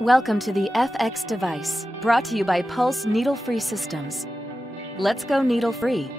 Welcome to the FX device, brought to you by Pulse Needle Free Systems. Let's go needle free.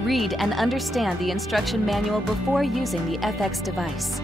Read and understand the instruction manual before using the FX device.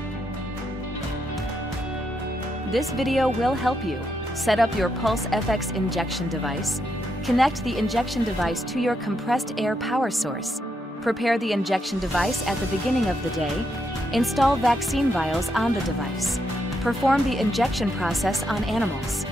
This video will help you set up your Pulse FX injection device, connect the injection device to your compressed air power source, prepare the injection device at the beginning of the day, install vaccine vials on the device, perform the injection process on animals,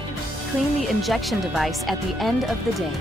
clean the injection device at the end of the day,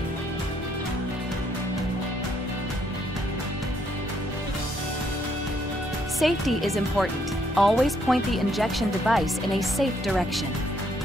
Safety is important. Always point the injection device in a safe direction.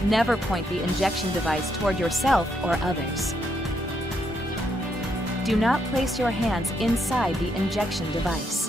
Never point the injection device toward yourself or others. Do not place your hands inside the injection device.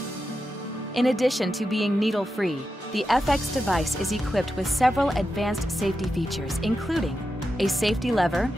In addition to being needle-free, the FX device is equipped with several advanced safety features, including a safety lever,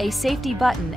a safety button,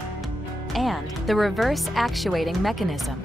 and the reverse actuating mechanism.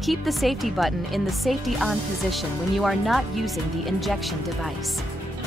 Keep the safety button in the safety on position when you are not using the injection device.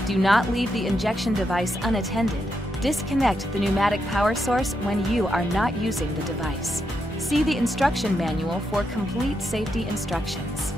Do not leave the injection device unattended. Disconnect the pneumatic power source when you are not using the device. See the instruction manual for complete safety instructions.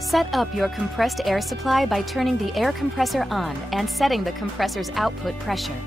Set up your compressed air supply by turning the air compressor on and setting the compressor's output pressure.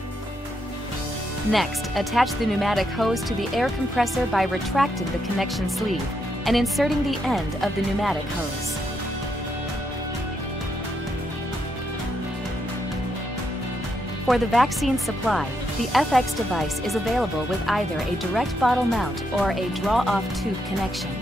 Next, attach the pneumatic hose to the air compressor by retracting the connection sleeve and inserting the end of the pneumatic hose. For the vaccine supply, the FX device is available with either a direct bottle mount or a draw-off tube connection.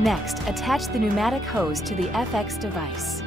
Next, attach the pneumatic hose to the FX device.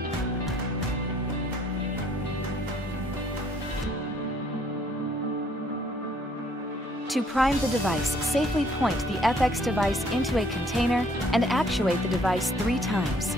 To prime the device, safely point the FX device into a container and actuate the device three times.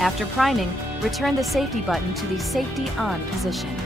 After priming, return the safety button to the safety on position.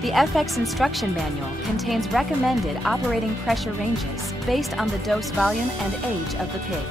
The FX instruction manual contains recommended operating pressure ranges based on the dose volume and age of the pig.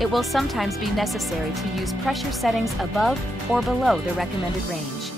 It will sometimes be necessary to use pressure settings above or below the recommended range.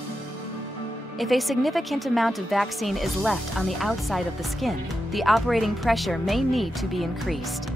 If a significant amount of vaccine is left on the outside of the skin, the operating pressure may need to be increased.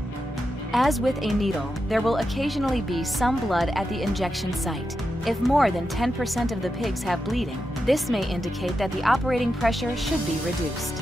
As with a needle, there will occasionally be some blood at the injection site. If more than 10% of the pigs have bleeding, this may indicate that the operating pressure should be reduced.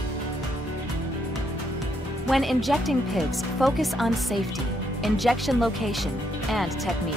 When injecting pigs, focus on safety, injection location, and technique.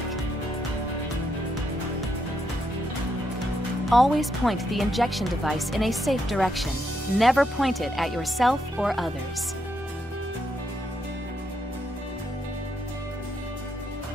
Always point the injection device in a safe direction. Never point it at yourself or others.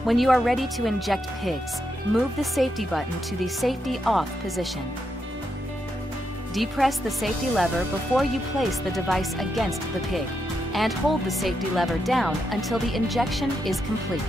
When you are ready to inject pigs, move the safety button to the safety off position. Depress the safety lever before you place the device against the pig and hold the safety lever down until the injection is complete.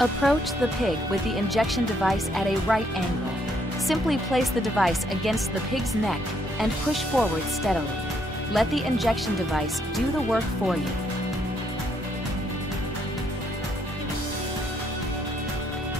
Approach the pig with the injection device at a right angle. Simply place the device against the pig's neck and push forward steadily. Let the injection device do the work for you.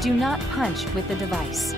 Do not punch with the device.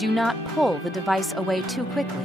Do not pull the device away too quickly.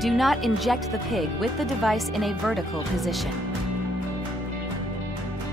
Do not inject the pig with the device in a vertical position.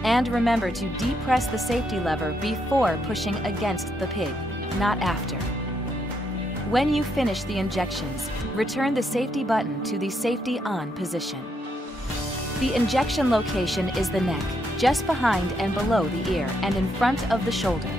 And remember to depress the safety lever before pushing against the pig, not after. When you finish the injections, return the safety button to the Safety On position. The injection location is the neck, just behind and below the ear and in front of the shoulder.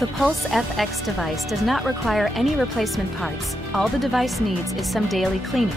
The Pulse FX device does not require any replacement parts. All the device needs is some daily cleaning.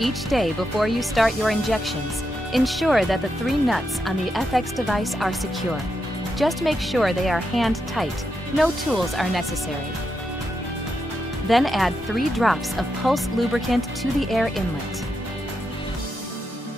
Each day before you start your injections, ensure that the three nuts on the FX device are secure. Just make sure they are hand tight. No tools are necessary. Then add three drops of Pulse lubricant to the air inlet.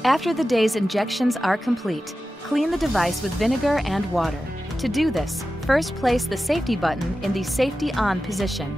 After the day's injections are complete, clean the device with vinegar and water. To do this, first place the safety button in the Safety On position.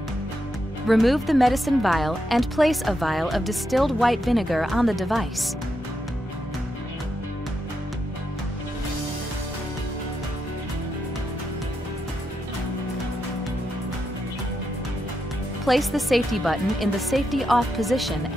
Remove the medicine vial and place a vial of distilled white vinegar on the device. Place the safety button in the safety off position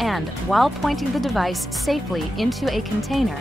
and, while pointing the device safely into a container,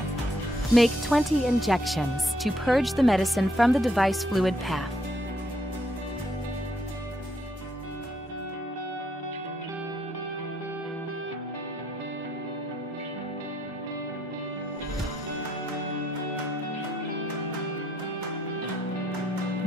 Make 20 injections to purge the medicine from the device fluid path.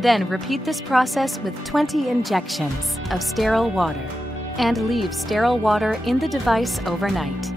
Then repeat this process with 20 injections of sterile water and leave sterile water in the device overnight.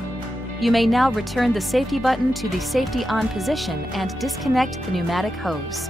You may now return the safety button to the safety on position and disconnect the pneumatic hose.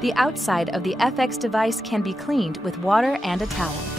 The outside of the FX device can be cleaned with water and a towel.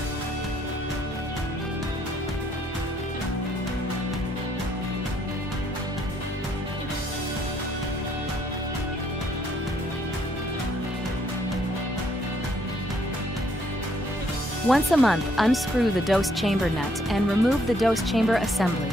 Once a month, unscrew the dose chamber nut and remove the dose chamber assembly.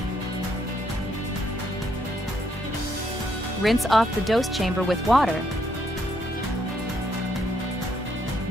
Rinse off the dose chamber with water.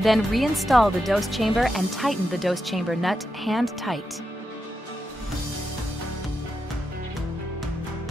Then reinstall the dose chamber and tighten the dose chamber nut hand tight.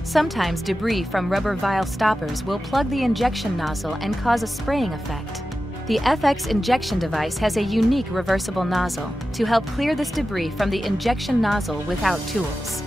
Sometimes debris from rubber vial stoppers will plug the injection nozzle and cause a spraying effect. The FX injection device has a unique reversible nozzle to help clear this debris from the injection nozzle without tools.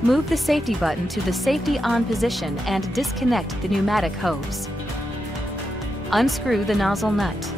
Move the safety button to the safety on position and disconnect the pneumatic hose. Unscrew the nozzle nut.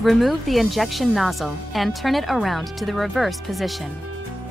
Remove the injection nozzle and turn it around to the reverse position.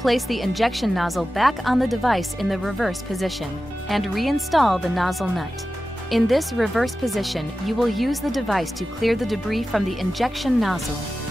Place the injection nozzle back on the device in the reverse position and reinstall the nozzle nut. In this reverse position, you will use the device to clear the debris from the injection nozzle.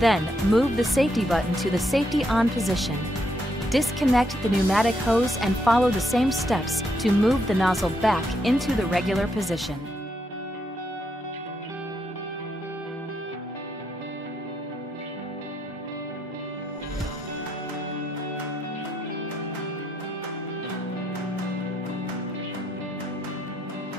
Then, move the safety button to the safety on position Disconnect the pneumatic hose and follow the same steps to move the nozzle back into the regular position.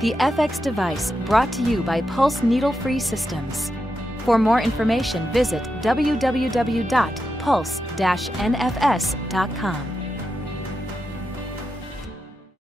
The FX device brought to you by Pulse Needle Free Systems. For more information, visit www.pulse-nfs.com.